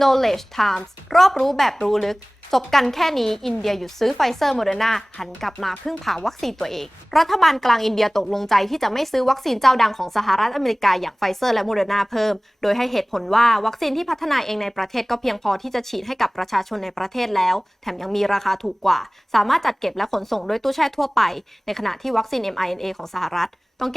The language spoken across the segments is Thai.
knowledge times รอบรู้แบบรู้ลึก จบกันแค่นี้อินเดียหยุดซื้อไฟเซอร์โมเดอร์นาหันกลับมาพึ่งพาวัคซีนตัวเอง รัฐบาลกลางอินเดียตกลงใจที่จะไม่ซื้อวัคซีนเจ้าดังของสหรัฐอเมริกาอย่างไฟเซอร์และโมเดอร์นาเพิ่ม โดยให้เหตุผลว่าวัคซีนที่พัฒนาเองในประเทศก็เพียงพอที่จะฉีดให้กับประชาชนในประเทศแล้ว แถมยังมีราคาถูกกว่า สามารถจัดเก็บและขนส่งด้วยตู้แช่ทั่วไป ในขณะที่วัคซีน mRNA ของสหรัฐต้องเ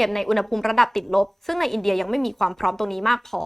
ก็บในอุณหภูมิระดับติดลบ ซึ่งในอินเดียยังไม่มีความพร้อมตรงนี้มากพอ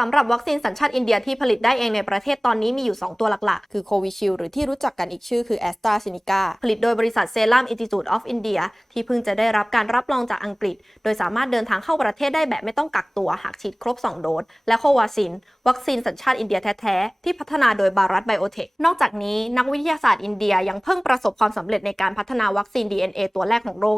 สำหรับวัคซีนสัญชาติอินเดียที่ผลิตได้เองในประเทศตอนนี้มีอยู่ 2 ตัวหลักๆ คือโควิชิลหรือที่รู้จักกันอีกชื่อคือ a s t r a z เซ e c a ผลิตโดยบริษัท Serum Institute of India ที่เพิ่งจะได้รับการรับรองจากอังกฤษ โดยสามารถเดินทางเข้าประเทศได้แบบไม่ต้องกักตัวหากฉีดครบ 2 โดส และโควาซิน วัคซีนสัญชาติอินเดียแท้ๆ ที่พัฒนาโดยบารัตไบโอเทคนอกจากนี้นักวิทยาศาสตร์อินเดียยังเพิ่งประสบความสำเร็จในการพัฒนาวัคซีน DNA ตัวแรกของโลก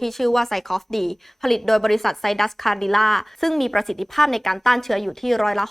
ที่ชื่อว่า c y c o v d ผลิตโดยบริษัท Zydus Cardila ซึ่งมีประสิทธิภาพในการต้านเชื้ออยู่ที่ร้อยละ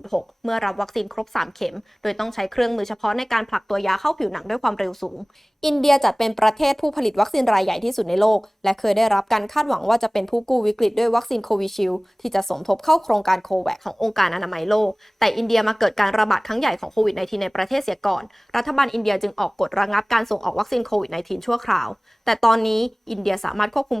66.6 เมื่อรับวัคซีนครบ 3 เข็ม โดยต้องใช้เครื่องมือเฉพาะในการผลักตัวยาเข้าผิวหนังด้วยความเร็วสูง อินเดียจัดเป็นประเทศผู้ผลิตวัคซีนรายใหญ่ที่สุดในโลก และเคยได้รับการคาดหวังว่าจะเป็นผู้กู้วิกฤตด้วยวัคซีนโควิชิลที่จะสมทบเข้าโครงการโควัคขององค์การอนามัยโลก แต่อินเดียมาเกิดการระบาดครั้งใหญ่ของโควิด -19 ในประเทศเสียก่อน รัฐบาลอินเดียจึงออกกฎระงับการส่งออกวัคซีนโควิด -19 ชั่วคราว แต่ตอนนี้อินเดียสามารถควบคุม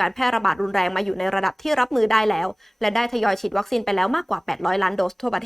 การแพร่ระบาดรุนแรงมาอยู่ในระดับที่รับมือได้แล้ว และได้ทยอยฉีดวัคซีนไปแล้วมากกว่า 800 ล้านโดสทั่วประเทศ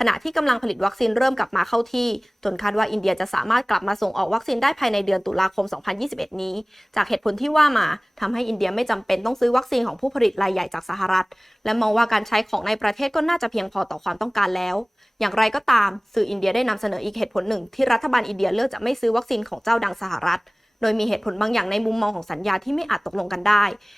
ขณะที่กำลังผลิตวัคซีนเริ่มกลับมาเข้าที่ จนคาดว่าอินเดียจะสามารถกลับมาส่งออกวัคซีนได้ภายในเดือนตุลาคม 2021 นี้ จากเหตุผลที่ว่ามาทำให้อินเดียไม่จำเป็นต้องซื้อวัคซีนของผู้ผลิตรายใหญ่จากสหรัฐ และมองว่าการใช้ของในประเทศก็น่าจะเพียงพอต่อความต้องการแล้ว อย่างไรก็ตามสื่ออินเดียได้นำเสนออีกเหตุผลหนึ่งที่รัฐบาลอินเดียเลือกจะไม่ซื้อวัคซีนของเจ้าดังสหรัฐ โดยมีเหตุผลบางอย่างในมุมมองของสัญญาที่ไม่อาจตกลงกันได้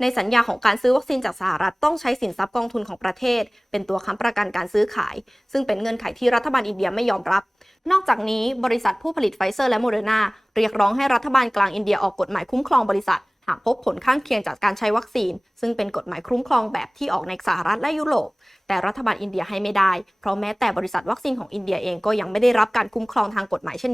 ในสัญญาของการซื้อวัคซีนจากสหรัฐต้องใช้สินทรัพย์กองทุนของประเทศ เป็นตัวค้ำประกันการซื้อขาย ซึ่งเป็นเงื่อนไขที่รัฐบาลอินเดียไม่ยอมรับ นอกจากนี้บริษัทผู้ผลิตไฟเซอร์และโมเดอร์นาเรียกร้องให้รัฐบาลกลางอินเดียออกกฎหมายคุ้มครองบริษัทากพบผลข้างเคียงจากการใช้วัคซีน ซึ่งเป็นกฎหมายคุ้มครองแบบที่ออกในสหรัฐและยุโรป แต่รัฐบาลอินเดียให้ไม่ได้ เพราะแม้แต่บริษัทวัคซีนของอินเดียเองก็ยังไม่ได้รับการคุ้มครองทางกฎหมายเช่น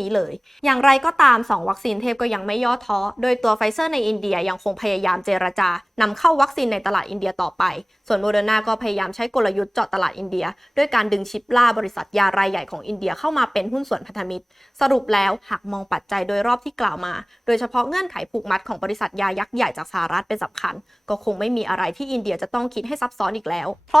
นี้เลย อย่างไรก็ตาม 2 วัคซีนเทพก็ยังไม่ย่อท้อ โดยตัวไฟเซอร์ในอินเดียยังคงพยายามเจรจานำเข้าวัคซีนในตลาดอินเดียต่อไป ส่วนโมเดอร์นาก็พยายามใช้กลยุทธ์เจาะตลาดอินเดีย ด้วยการดึงชิปล่าบริษัทยารายใหญ่ของอินเดียเข้ามาเป็นหุ้นส่วนพันธมิตร สรุปแล้วหากมองปัจจัยโดยรอบที่กล่าวมา โดยเฉพาะเงื่อนไขผูกมัดของบริษัทยายักษใหญ่จากสหรัฐเป็นสำคัญ ก็คงไม่มีอะไรที่อินเดียจะต้องคิดให้ซับซ้อนอีกแล้ว เพรา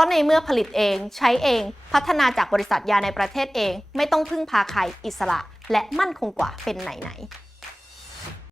ะในเมื่อผลิตเองใช้เอง พัฒนาจากบริษัทยาในประเทศเอง ไม่ต้องพึ่งพาใครอิสระ และมั่นคงกว่าเป็นไหนๆ